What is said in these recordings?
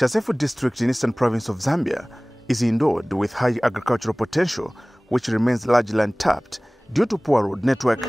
Chasefu district in eastern province of Zambia is endowed with high agricultural potential which remains largely untapped due to poor road network.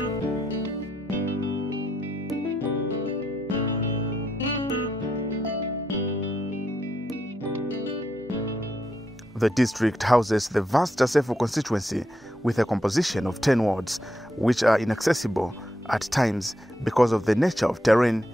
The district houses the vast Chasefu constituency with a composition of 10 wards, which are inaccessible at times because of the nature of terrain,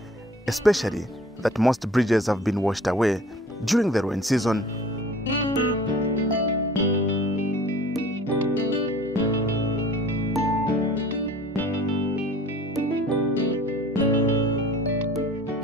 especially that most bridges have been washed away during the rain season.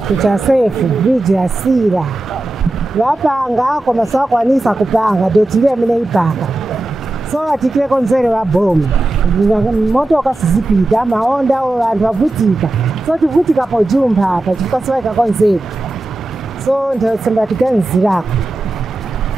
tichasefu vijasila vapanga komasowa kwanisa kupanga ndotilie mine ipanga. Sowatikileko nzere waboma motoka sizipita maonda o vantu vavutika so tivutika apa chifukwa siwaikako nzere so ndatiganzirako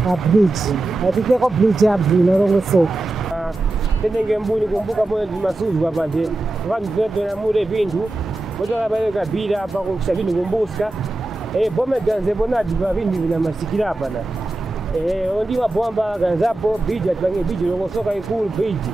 mabhriji atiteko bhriji yabhu inorongosoka tinenge mbuni kumbuka moyo ndimazuzwa pande vanhu mure vinthu motokabereka bhira apa kusa vinthu eh, kumbuska bomeganzepo nadipa vinthu vinamasikira apana ondiwa ganzapo bhiji atipange bhiji longosoka ikulu e bhiji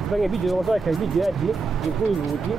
atipange bhiji longosoka ikhala e bhiji yadi ikulu e kuti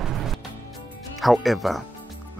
however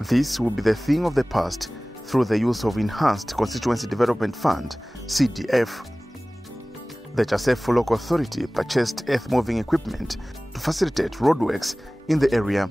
this will be the thing of the past through the use of Enhanced Constituency Development Fund, CDF. The Chasefu Local Authority purchased earth moving equipment to facilitate roadworks in the area.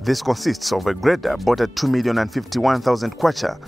This consists of a grader bought at 2,051,000 kwacha,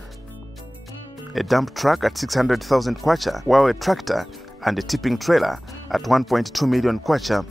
a dump truck at 600,000 kwacha, while a tractor and a tipping trailer at 1.2 million kwacha.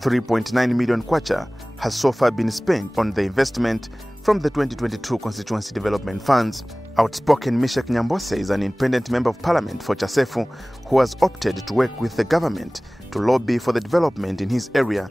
3.9 million kwacha has so far been spent on the investment from the 2022 constituency development funds. Outspoken Mishak Nyambose is an independent member of parliament for Chasefu who has opted to work with the government to lobby for the development in his area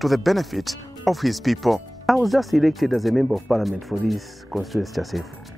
to the benefit of his people. I was just elected as a member of parliament for this constituency, Chasefu.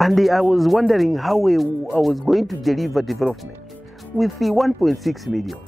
And I was wondering how I was going to deliver development with the 1.6 million.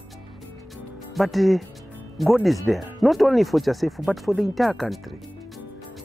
But uh, God is there, not only for Chasefu, but for the entire country.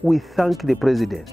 We thank the president,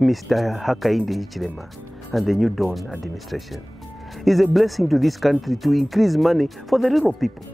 Mr. Hakainde Hichilema, and the New Dawn administration. It's a blessing to this country to increase money for the rural people.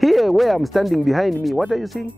Here, where I'm standing behind me, what are you seeing?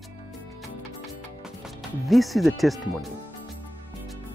This is a testimony.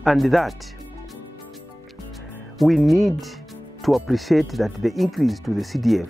And that we need to appreciate that the increase to the CDF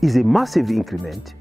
is a massive increment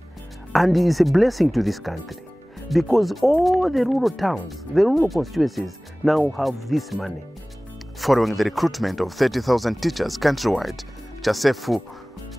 and is a blessing to this country because all the rural towns, the rural constituencies now have this money. Following the recruitment of 30,000 teachers countrywide, Chasefu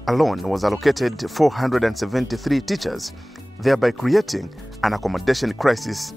alone was allocated 473 teachers, thereby creating an accommodation crisis.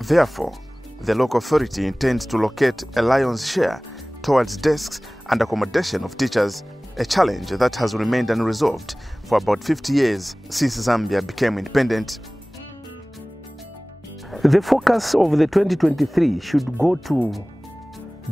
Therefore, the local authority intends to locate a lion's share towards desks and accommodation of teachers, a challenge that has remained unresolved for about 50 years since Zambia became independent. The focus of the 2023 should go to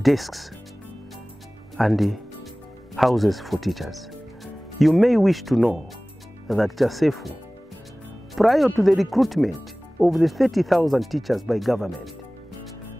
desks and houses for teachers. You may wish to know that Chasefu, prior to the recruitment of the 30,000 teachers by government,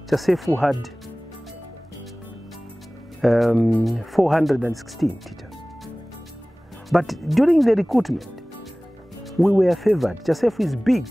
Chasefu had um, 416 teachers. But during the recruitment, we were favored. Chasefu is big.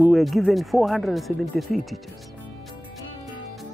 We were given 473 teachers.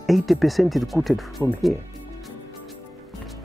80% recruited from here.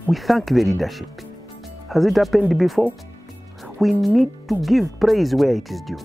We thank the leadership. Has it happened before? We need to give praise where it is due.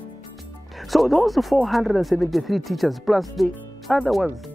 So those 473 teachers plus the other ones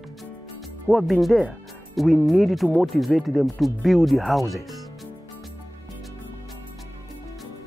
who have been there, we need to motivate them to build houses.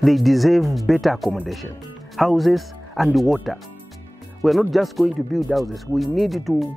They deserve better accommodation, houses and water. We're not just going to build houses, we need to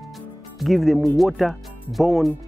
give them water borne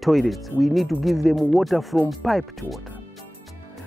toilets. We need to give them water from pipe to water.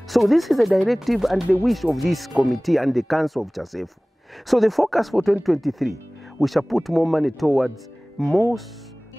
So this is a directive and the wish of this committee and the council of Chasefu. So the focus for 2023, we shall put more money towards more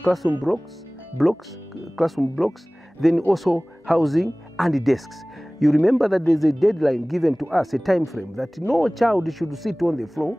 classroom blocks, blocks, classroom blocks, then also housing and desks. You remember that there's a deadline given to us, a time frame, that no child should sit on the floor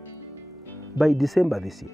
by December this year.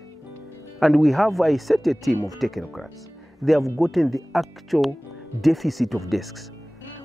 And we have, a set a team of technocrats. they have gotten the actual deficit of desks.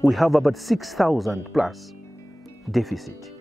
We have about 6,000 plus deficit.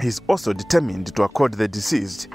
He's also determined to accord the deceased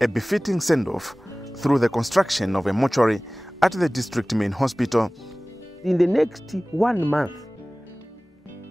a befitting send off through the construction of a mortuary at the district main hospital. In the next one month,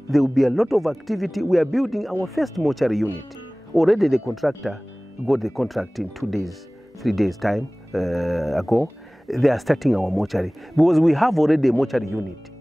there will be a lot of activity. We are building our first mortuary unit. Already the contractor got the contract in two days, three days time uh, ago. They are starting our mortuary because we have already a mortuary unit.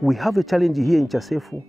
We have a challenge here in Chasefu.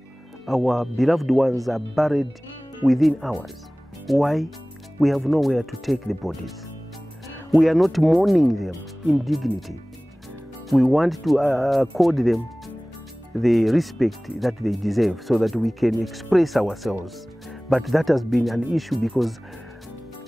Our beloved ones are buried within hours. Why? We have nowhere to take the bodies. We are not mourning them in dignity. We want to uh, accord them the respect that they deserve so that we can express ourselves. But that has been an issue because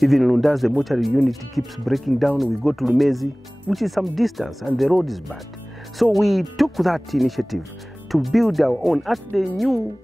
even Lundazi, the mortuary unit keeps breaking down. We go to Lumezi, which is some distance, and the road is bad. So we took that initiative to build our own at the new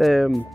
um,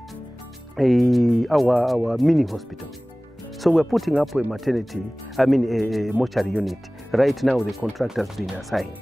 a, our, our mini hospital. So we're putting up a maternity, I mean a, a mortuary unit. Right now the contract has been assigned.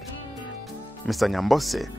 Mr. Nyambose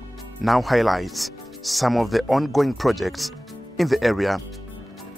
now highlights some of the ongoing projects in the area.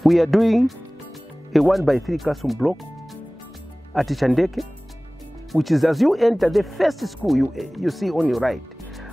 We are doing a one by three classroom block at Chandeke, which is as you enter the first school you, you see on your right.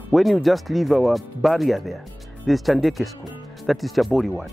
When you just leave our barrier there, there's Chandeke school, that is Chabori ward.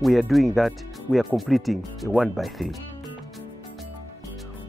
We are doing that, we are completing a one by three.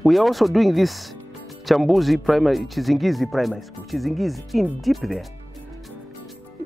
We are also doing this Chambuzi Primary, Chizingizi Primary School. Chizingizi in deep there.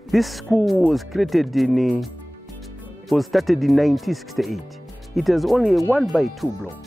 This school was created in, was started in 1968. It has only a one by two block.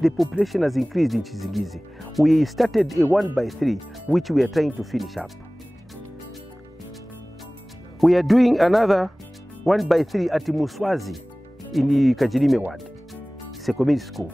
The population has increased in Chizingizi. We started a one by three, which we are trying to finish up. We are doing another one by three at Muswazi in Kajirime ward. It's a community school.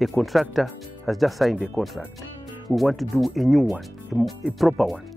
A contractor has just signed the contract. We want to do a new one, a, a proper one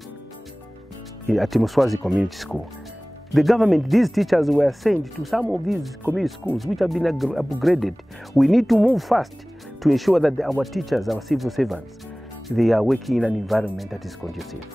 eh, at Muswazi Community School. The government, these teachers were sent to some of these community schools which have been upgraded. We need to move fast to ensure that our teachers, our civil servants, they are working in an environment that is conducive.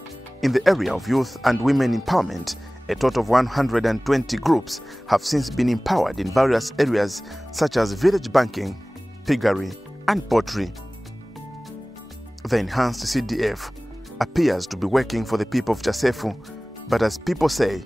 In the area of youth and women empowerment, a total of 120 groups have since been empowered in various areas such as village banking, piggery, and pottery. The enhanced CDF appears to be working for the people of Chasefu, but as people say,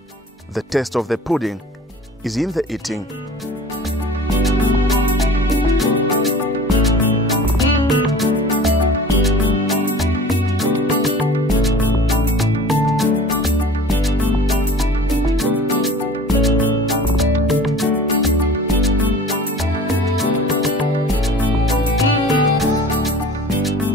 the taste of the pudding is in the eating.